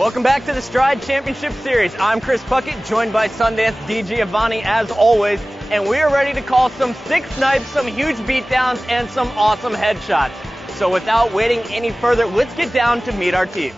Welcome back to the Stride Championship Series. I'm Chris Puckett, joined by Sundance DiGiovanni as always, and we are ready to call some sick snipes, some huge beatdowns, and some awesome headshots. So without waiting any further, let's get down to meet our teams.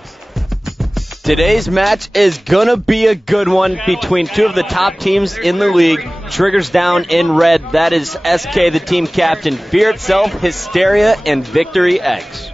Today's match is gonna be a good one between two of the top teams in the league. Triggers down in red. That is SK, the team captain. Fear itself, Hysteria, and Victory X.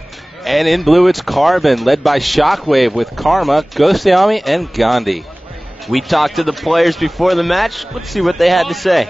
And in blue, it's Carbon, led by Shockwave with Karma, Ghostyami, and Gandhi. We talked to the players before the match. Let's see what they had to say.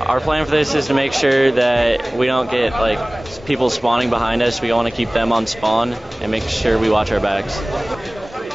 Our plan for this is to make sure that we don't get like people spawning behind us. We want to keep them on spawn and make sure we watch our backs.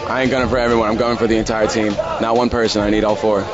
I ain't gunning for everyone. I'm going for the entire team. Not one person. I need all four.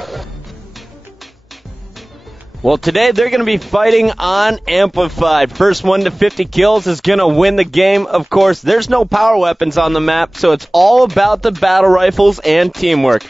Well, today they're going to be fighting on Amplified. First one to 50 kills is going to win the game. Of course, there's no power weapons on the map, so it's all about the battle rifles and teamwork.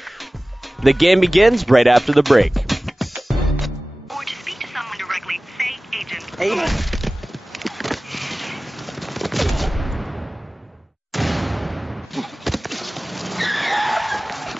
The game begins right after the break. Or to speak to someone directly, say agent.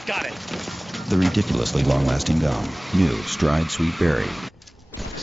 Got it. The ridiculously long-lasting gum. New Stride Sweet Berry.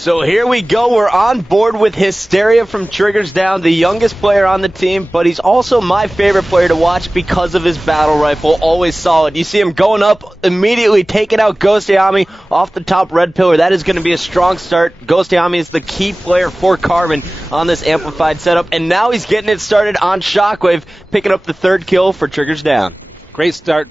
So here we go. We're on board with Hysteria from Triggers Down, the youngest player on the team, but he's also my favorite player to watch because of his battle rifle. Always solid. You see him going up, immediately taking out Ghostyami off the top red pillar. That is going to be a strong start. Ghostyami is the key player for Carbon on this amplified setup, and now he's getting it started on Shockwave, picking up the third kill for Triggers Down. Great start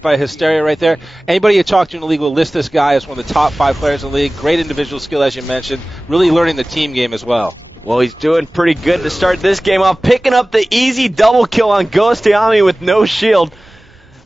by Hysteria right there. Anybody you talk to in the league will list this guy as one of the top five players in the league. Great individual skill, as you mentioned. Really learning the team game as well. Well, he's doing pretty good to start this game off, picking up the easy double kill on Ghostyami with no shield.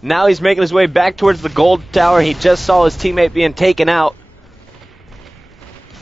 Now he's making his way back towards the gold tower. He just saw his teammate being taken out.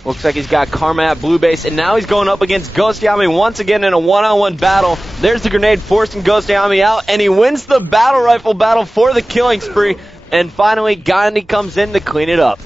Looks like he's got Karma at blue base, and now he's going up against Ghostyami once again in a one-on-one battle. There's the grenade forcing Ghostyami out, and he wins the battle rifle battle for the killing spree. And finally, Gandhi comes in to clean it up.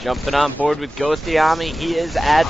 Jumping on board with Ghostyami, he is at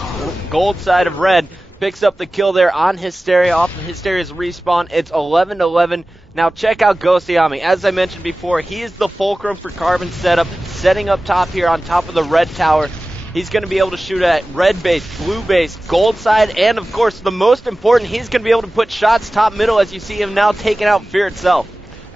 gold side of red. Picks up the kill there on Hysteria off of Hysteria's respawn. It's 11 11. Now check out Ghostyami. As I mentioned before, he is the fulcrum for Carbon setup, setting up top here on top of the red tower. He's going to be able to shoot at red base, blue base, gold side, and of course, the most important, he's going to be able to put shots top middle as you see him now taking out Fear itself.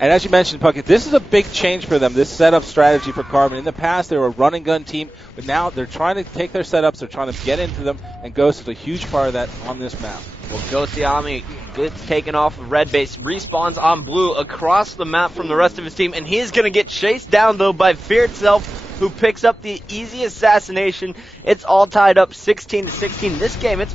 And as you mentioned, Puckett, this is a big change for them, this setup strategy for Carbon. In the past, they were a run and gun team, but now they're trying to take their setups, they're trying to get into them, and Ghost is a huge part of that on this map. Well, Ghostyami gets taken off of red base, respawns on blue across the map from the rest of his team, and he's going to get chased down, though, by Fear itself, who picks up the easy assassination. It's all tied up 16 to 16. This game, it's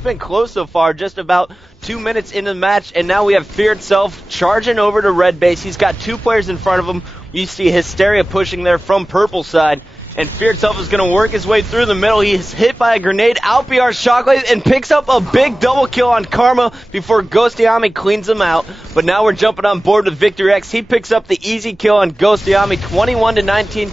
been close so far, just about two minutes into the match, and now we have Fear itself charging over to red base. He's got two players in front of him. You see Hysteria pushing there from purple side. And Fear itself is going to work his way through the middle. He's hit by a grenade, out BR Shockwave, and picks up a big double kill on Karma before Ghostyami cleans him out. But now we're jumping on board with Victor X. He picks up the easy kill on Ghostyami, 21 to 19,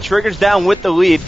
triggers down with the lead.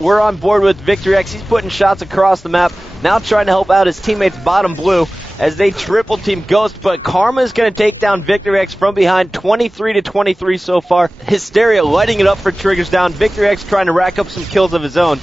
We're on board with Victor X. He's putting shots across the map, now trying to help out his teammates bottom blue as they triple team Ghost, but Karma is going to take down Victor X from behind 23 to 23 so far. Hysteria lighting it up for Triggers down. Victor X trying to rack up some kills of his own.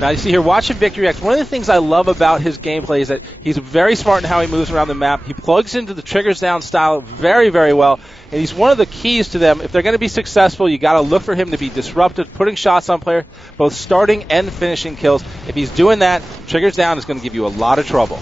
Now you see here, watching Victory X, one of the things I love about his gameplay is that he's very smart in how he moves around the map. He plugs into the triggers down style very, very well, and he's one of the keys to them. If they're going to be successful, you got to look for him to be disruptive, putting shots on player, both starting and finishing kills. If he's doing that, triggers down is going to give you a lot of trouble.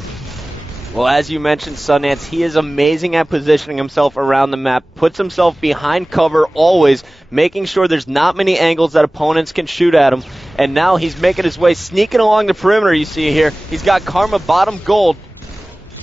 Well, as you mentioned, Sundance, he is amazing at positioning himself around the map, puts himself behind cover always, making sure there's not many angles that opponents can shoot at him. And now he's making his way, sneaking along the perimeter, you see here. He's got Karma bottom gold,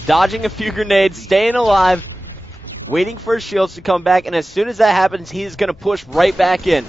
dodging a few grenades, staying alive, waiting for his shields to come back, and as soon as that happens, he's going to push right back in.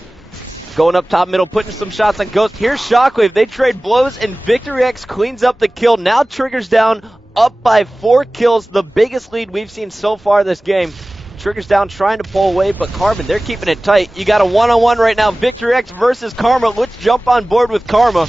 Going up top middle, putting some shots on Ghost. Here's Shockwave. They trade blows, and Victory X cleans up the kill. Now triggers down up by four kills, the biggest lead we've seen so far this game. Triggers down trying to pull away, but Carbon, they're keeping it tight. You got a one-on-one right now, Victory X versus Karma. Let's jump on board with Karma.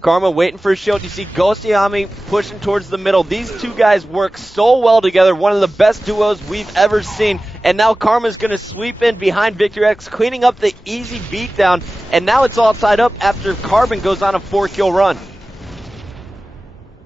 Karma waiting for a shield. You see Ghost Yami pushing towards the middle. These two guys work so well together. One of the best duos we've ever seen. And now Karma's going to sweep in behind Victor X, cleaning up the easy beatdown. And now it's all tied up after Carbon goes on a four kill run.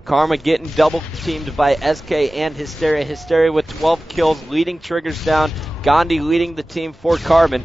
Karma getting double teamed by SK and Hysteria. Hysteria with 12 kills, leading Triggers down. Gandhi leading the team for Carbon.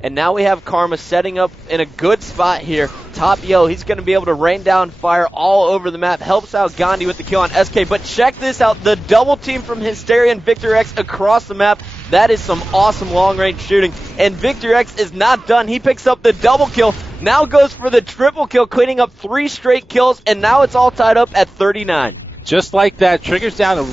And now we have Karma setting up in a good spot here. Top Yo, he's going to be able to rain down fire all over the map. Helps out Gandhi with the kill on SK. But check this out. The double team from Hysteria and Victor X across the map. That is some awesome long range shooting. And Victor X is not done. He picks up the double kill. Now goes for the triple kill, cleaning up three straight kills. And now it's all tied up at 39. Just like that, triggers down and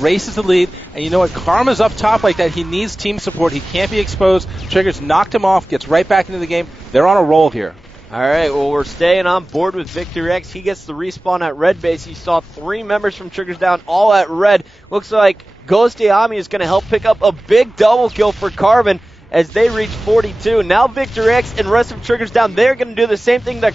races the lead. And you know what? Karma's up top like that. He needs team support. He can't be exposed. Triggers knocked him off, gets right back into the game. They're on a roll here. All right, well, we're staying on board with Victor X. He gets the respawn at red base. You saw three members from Triggers Down all at red. Looks like Ghost Yami is going to help pick up a big double kill for Carbon as they reach 42. Now Victor X and rest of Triggers Down, they're going to do the same thing that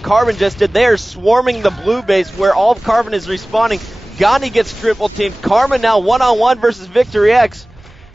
Carbon just did. They are swarming the blue base where all of Carbon is respawning. Gandhi gets triple teamed. Karma now one on one versus Victory X.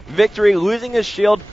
Victory losing his shield.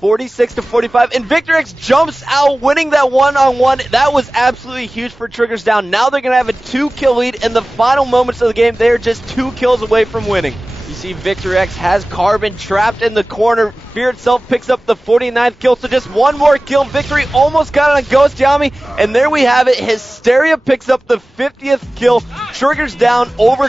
46 to 45, and Victor X jumps out, winning that one on one. That was absolutely huge for Triggers Down. Now they're going to have a two kill lead in the final moments of the game. They're just two kills away from winning. You see, Victor X has Carbon trapped in the corner. Fear itself picks up the 49th kill, so just one more kill. Victory almost got on Ghost Yami, and there we have it. Hysteria picks up the 50th kill. Triggers down over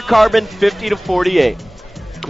Carbon, 50 to 48.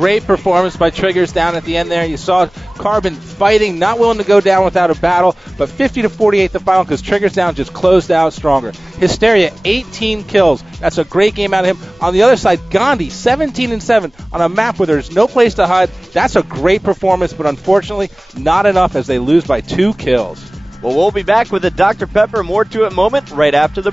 Great performance by Triggers down at the end there. You saw Carbon fighting, not willing to go down without a battle, but 50 to 48 the final because Triggers down just closed out stronger. Hysteria 18 kills. That's a great game out of him. On the other side, Gandhi 17 and 7 on a map where there's no place to hide. That's a great performance, but unfortunately not enough as they lose by two kills. Well, we'll be back with a Dr. Pepper more to it moment right after the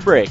break.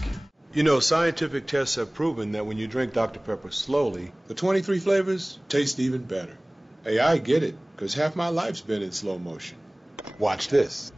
You know, scientific tests have proven that when you drink Dr. Pepper slowly, the 23 flavors taste even better. Hey, I get it, because half my life's been in slow motion. Watch this.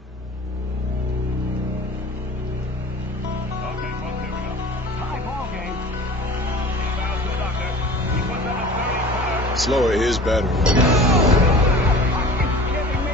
Slower is better.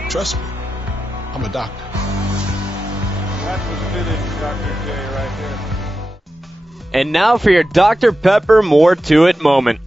Trust me, I'm a doctor. That's what's fitted, Dr. J, right here. And now for your Dr. Pepper more to it moment.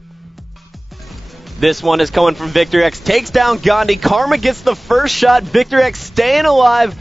This one is coming from Victor X. Takes down Gandhi. Karma gets the first shot. Victor X staying alive.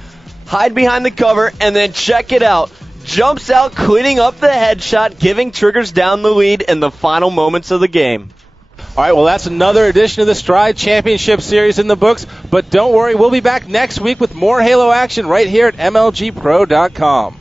Hide behind the cover. And then check it out. Jumps out, cleaning up the headshot, giving Triggers down the lead in the final moments of the game. All right, well, that's another edition of the Stride Championship Series in the books. But don't worry, we'll be back next week with more Halo action right here at MLGPro.com.